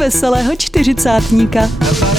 veselého čtyřicátníka.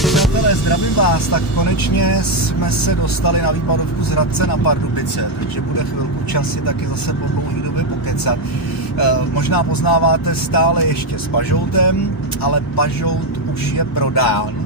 Přátelé, zdravím vás, tak konečně jsme se dostali na výpadovku z Hradce na Pardubice, takže bude chvilku čas si taky zase po dlouhé době pokecat. E, možná poznáváte stále ještě s Pažoutem, ale Pažout už je prodán.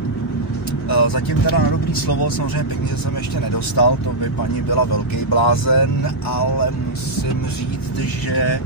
E, zatím teda na dobrý slovo, samozřejmě peníze jsem ještě nedostal, to by paní byla velký blázen, ale musím říct, že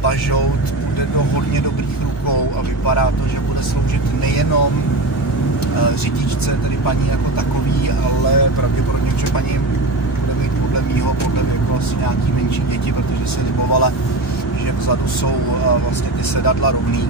Pažout bude do hodně dobrých rukou a vypadá to, že bude sloužit nejenom eh, řidičce, tedy paní jako takový, ale pravděpodobně, že paní bude mít podle mýho, podle jako asi nějaký menší děti, protože si libovala, že vzadu jsou eh, vlastně ty sedadla rovný,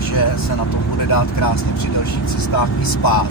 že se na tom bude dát krásně při dalších cestách i spát.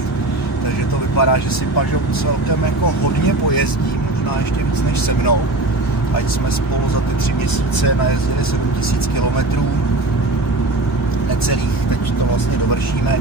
Takže to vypadá, že si Pažout celkem jako hodně pojezdí, možná ještě víc než se mnou ať jsme spolu za ty tři měsíce najezdili 7000 km, necelých, teď to vlastně dovršíme,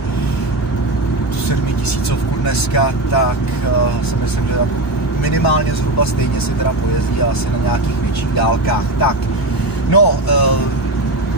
tu 7000 dneska, tak uh, si myslím, že minimálně zhruba stejně si teda pojezdí asi na nějakých větších dálkách. Tak, no, uh,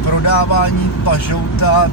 prodávání Pažouta,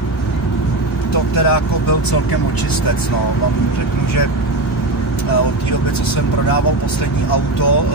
to teda jako byl celkem očistec, no. Vám řeknu, že Eh, od té doby, co jsem prodával poslední auto,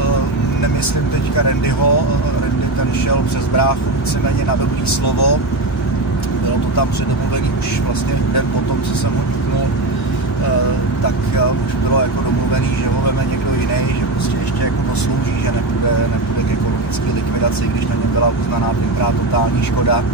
nemyslím teďka Randyho, Randy ten šel přes bráchu víceméně na dobrý slovo, bylo to tam předomluvený už vlastně den potom, co jsem ho díknul, tak už bylo jako domluvený, že ho veme někdo jiný, že prostě ještě jako doslouží, že nepůjde, nepůjde k ekologické likvidaci, když na něm byla uznaná tenkrát totální škoda.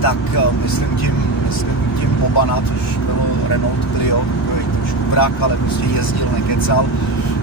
Tak myslím tím, myslím tím Bobana, což bylo Renault Clio, vrak, ale prostě jezdil, nekecal.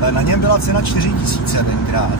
Eh, na něm byla cena 4 tisíce tenkrát.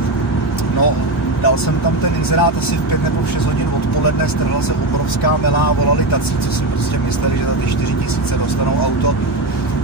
No, dal jsem tam ten inzerát asi v 5 nebo v 6 hodin odpoledne, strhla se obrovská mela a volali tací, co si prostě mysleli, že za ty 4 tisíce dostanou auto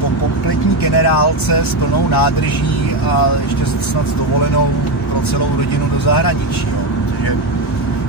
po kompletní generálce s plnou nádrží a ještě snad s dovolenou pro celou rodinu do zahraničí. No, protože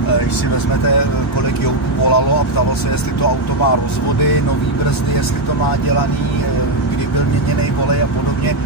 eh, když si vezmete, eh, kolik joutů volalo a ptalo se, jestli to auto má rozvody, nový brzdy, jestli to má dělaný, byl měněný volej a podobně,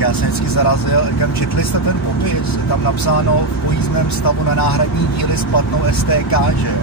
já jsem vždycky zarazil, říkám, četli jste ten popis, je tam napsáno v pojízdném stavu na náhradní díly s platnou STK, že e,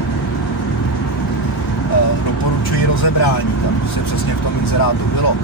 doporučuji rozebrání, tam prostě přesně v tom inzerátu bylo.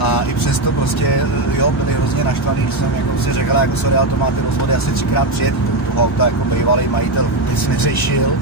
A i přesto prostě, e, jo, byli hrozně naštvaný, když jsem jako si řekl, jako sorry, to má ty rozvody asi třikrát přijet, toho auta jako bývalý majitel nic neřešil,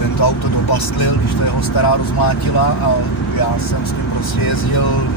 tento auto dobastlil, když to jeho stará rozmlátila a já jsem s tím prostě jezdil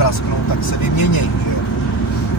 prasknou, tak se vyměnějí, že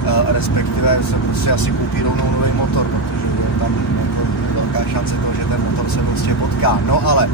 A respektive se prostě asi koupí rovnou nový motor, protože je tam jako velká šance toho, že ten motor se prostě potká. No ale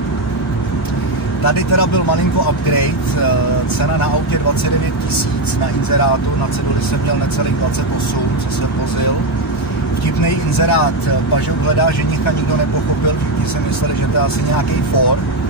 Tady teda byl malinko upgrade, eh, cena na autě 29 tisíc na inzerátu, na ceduli jsem měl necelých 28, co jsem vozil. Vtipný inzerát, Pažou hledá ženicha, nikdo nepochopil, všichni si mysleli, že to je asi nějaký Ford, že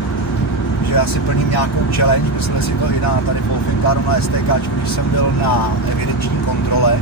já si plním nějakou challenge, mysleli si to i na tady v Wolfinkaru na STK, když jsem byl na evidenční kontrole,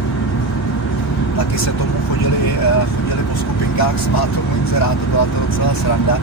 taky se tomu chodili, eh, chodili po skupinkách s mátou inzerátu, byla to docela sranda.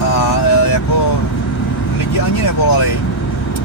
A eh, jako lidi ani nevolali,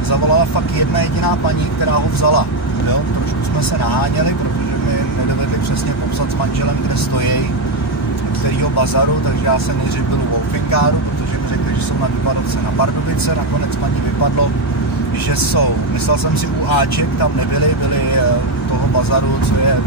zavolala fakt jedna jediná paní, která ho vzala. Jo? Trošku jsme se naháněli, protože mi nedovedli přesně popsat s manželem, kde stojí, kterého bazaru, takže já jsem nejdřív byl u Wolfinkáru, protože jsou na výpadovce na Pardubice, nakonec paní vypadlo, že jsou. Myslel jsem si u Aček, tam nebyli, byli eh, toho bazaru, co je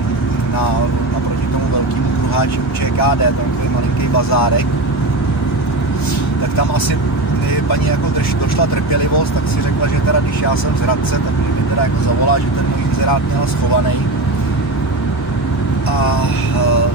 na, naproti tomu velkému kruháči u ČKD, takový malinký bazárek. Tak tam asi paní jako drž, došla trpělivost, tak si řekla, že teda když já jsem z Hradce, tak mi teda jako zavolá, že ten můj inzerát měl schovaný. A uh,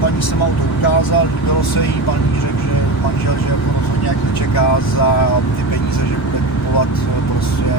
paní jsem auto ukázal, líbilo se jí, paní řekl, že manžel, že jako rozhodně jak nečeká za ty peníze, že bude kupovat prostě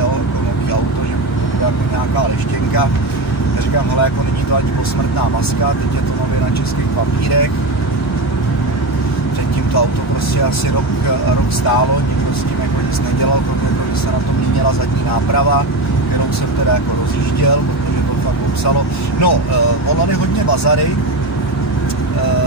jo, jako nový auto, že bude jako nějaká leštěnka. Já říkám, hele, jako není to ani posmrtná maska, teď je to nově na českých papírech. Předtím to auto prostě asi rok, rok stálo, nikdo s tím jako nic nedělal, kromě toho, že se na tom měnila zadní náprava, kterou jsem teda jako rozjížděl, protože to fakt obsalo. No, volali hodně bazary,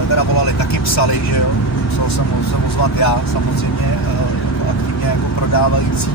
teda volali, taky psali, že jo, musel jsem se ozvat já samozřejmě eh, jako aktivně jako prodávající.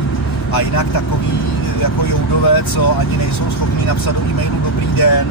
A jinak takový jako joudové, co ani nejsou schopni napsat do e-mailu dobrý den,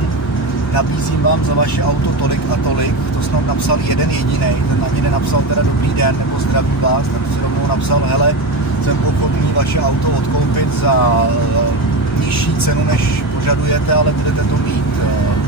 nabízím vám za vaše auto tolik a tolik, to snad napsal jeden jediný, ten mě nenapsal teda dobrý den nebo zdravím vás, ten si rovnou napsal, hele, jsem ochotný vaše auto odkoupit za uh, nižší cenu, než požadujete, ale budete to mít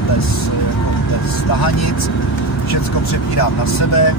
bez, jako bez tahanic, všecko přebírám na sebe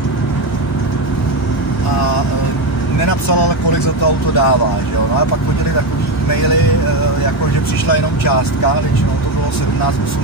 a uh, nenapsal ale, kolik za to auto dává, že jo? No a pak chodili takový e-maily, uh, jako že přišla jenom částka, většinou to bylo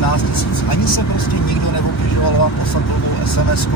17-18 tisíc. Ani se prostě nikdo neobtěžoval vám poslat sms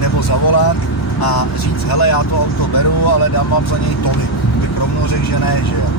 nebo zavolat a říct, hele, já to auto beru, ale dám vám za něj tolik. Bych rovnou řekl, že ne, že jo.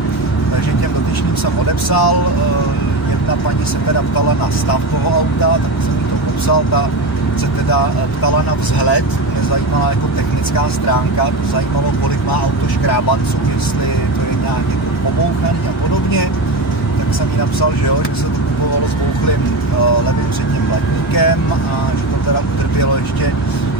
Takže těm dotyčným jsem odepsal, uh, jedna paní se teda ptala na stav toho auta, tak jsem jí to popsal, ta se teda ptala na vzhled, nezajímala jako technická stránka, zajímalo, kolik má auto škrábanců, jestli to je nějak jako pobouchaný a podobně tak jsem jí napsal, že jo, že se to kupovalo s bouchlým uh, levým předním blatníkem a že to teda utrpělo ještě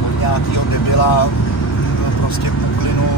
od nějakého debila mm, prostě puklinu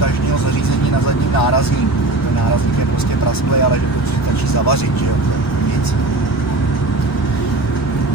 tažního zařízení na zadním nárazníku. Ten nárazník je prostě prasklý, ale že to stačí zavařit, že jo, nic.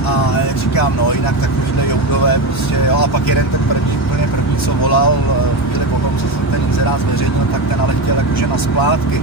A jak říkám, no, jinak takovýhle joudové prostě, jo, a pak jeden ten první, úplně první, co volal, chvíli potom, co jsem ten inzerát zveřejnil, tak ten ale chtěl jakože na splátky.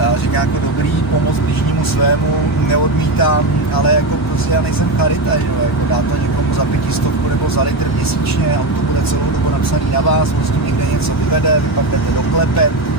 A říká jako dobrý, pomoc blížnímu svému, neodmítám, ale jako prostě já nejsem charita, že jo, jako dá to někomu za pětistovku nebo za litr měsíčně, auto bude celou dobu napsaný na vás, prostě někde něco vyvede, vy pak jdete doklepet, vím,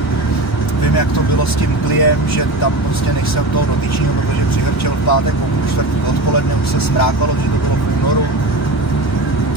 jak to bylo s tím kliem, že tam prostě než jsem toho dotyčního, protože přihrčel v pátek půl čtvrtý odpoledne, už se smrákalo, že to bylo v únoru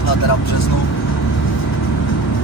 a teda v březnu,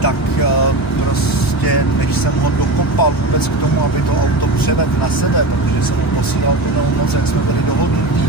tak uh, prostě, než jsem ho dokopal vůbec k tomu, aby to auto převedl na sebe, protože jsem mu posílal tu moc, jak jsme byli dohodnutí,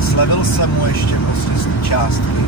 slevil jsem mu ještě prostě z té částky.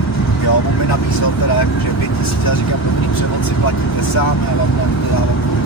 Jo, on mi nabízel teda jakože 5000 a říkám, dobrý převod si platíte sám, já vám dávám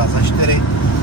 teda za 4,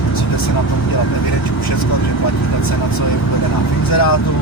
musíte si na tom dělat evidečku všechno, že platíte cena, co je uvedená v inzerátu.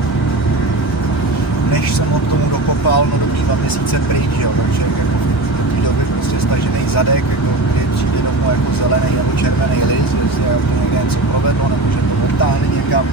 Než jsem k tomu dokopal, no dobrý dva měsíce pryč, jo, takže jako v té době prostě stažený zadek, jako kdy přijde domů jako zelený nebo červený list, se jako někde něco provedlo, nebo že to odtáhne někam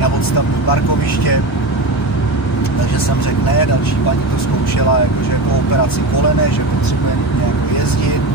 na odstavní parkoviště. Takže jsem řekl, ne, další paní to zkoušela, jako, že je to operaci kolene, že potřebuje nějak jezdit.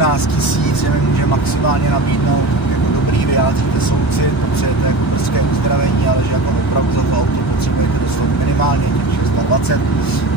18 tisíc, že může maximálně nabídnout jako dobrý, vyjádříte soucit, potřebujete jako brzké uzdravení, ale že jako opravdu za to auto potřebujete dostat minimálně těch 620,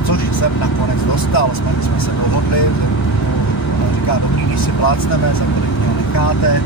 což jsem nakonec dostal. Jsme, jsme se dohodli, ona říká, dobrý, když si plácneme, za kolik mě necháte.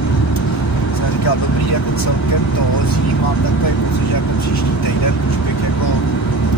Jsem říkal, dobrý, jako celkem to hozí, mám takový pocit, že jako příští týden už bych jako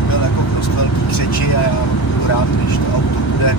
byl jako dost velký křeči a já budu rád, když to auto bude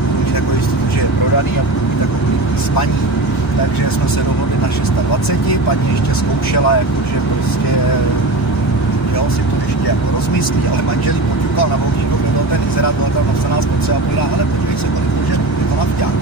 budu mít takovou jistotu, že je prodaný a budu mít takový spaní. Takže jsme se dohodli na 620, paní ještě zkoušela, jakože prostě jo, si to ještě jako rozmyslí, ale manželí poťukal na volníku, kde byl ten inzerát, byla tam napsaná spotřeba, povedá, ale podívej se, kolik může, je to nafťák.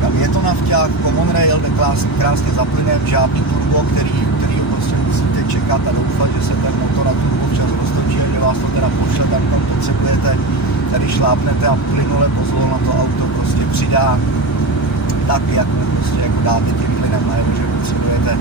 Tam je to nafťák, common rail, jde krásně, krásně zaplynem, žádný turbo, který, který prostě musíte čekat a doufat, že se ten motor na turbo včas roztočí a že vás to teda pošle tam, kam potřebujete tady šlápnete a plynule pozvol na to auto prostě přidá tak, jak prostě jako dáte těm lidem najevo, že potřebujete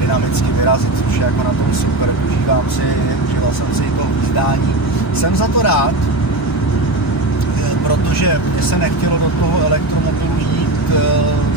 dynamicky vyrazit, což je jako na tom super. Užívám si, užíval jsem si to výzdání. Jsem za to rád, protože mě se nechtělo do toho elektromobilu jít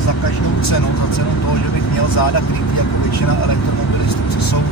za každou cenu, za cenu toho, že bych měl záda krytý jako většina elektromobilistů, co jsou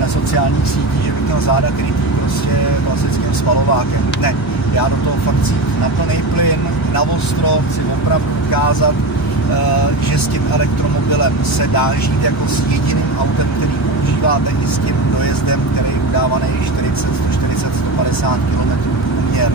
na sociálních sítích, že bych měl záda krytý prostě klasickým svalovákem. Ne, já do toho fakt chci na plný plyn, na ostro, chci opravdu ukázat, eh, že s tím elektromobilem se dá žít jako s jediným autem, který používáte i s tím dojezdem, který je udávaný 40, 140, 150 km průměr.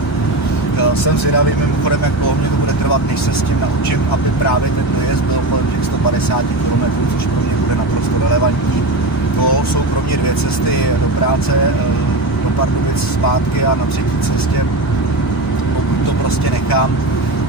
Jsem zvědavý mimochodem, jak dlouho mě to bude trvat, než se s tím naučím, aby právě ten dojezd byl kolem těch 150 km, což pro mě bude naprosto relevantní. To jsou pro mě dvě cesty do práce, eh, do Pardubic zpátky a na třetí cestě prostě nechám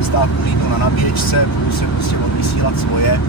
stát ulínu na nabíječce, budu si prostě odvysílat svoje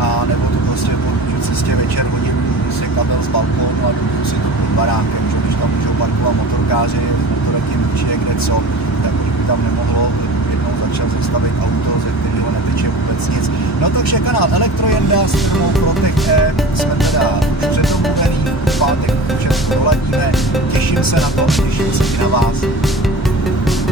a nebo to prostě po cestě večer hodím prostě kabel z balkónu a jdu si to pod barákem, že když tam můžou parkovat motorkáři, motorky určitě kde co, tak už by tam nemohlo jednou začal zastavit auto, ze kterého neteče vůbec nic. No takže kanál Elektrojenda s firmou Protech E jsme teda už předomluvený v pátek 6 se na to těším se i na vás.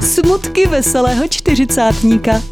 Smutky veselého čtyřicátníka.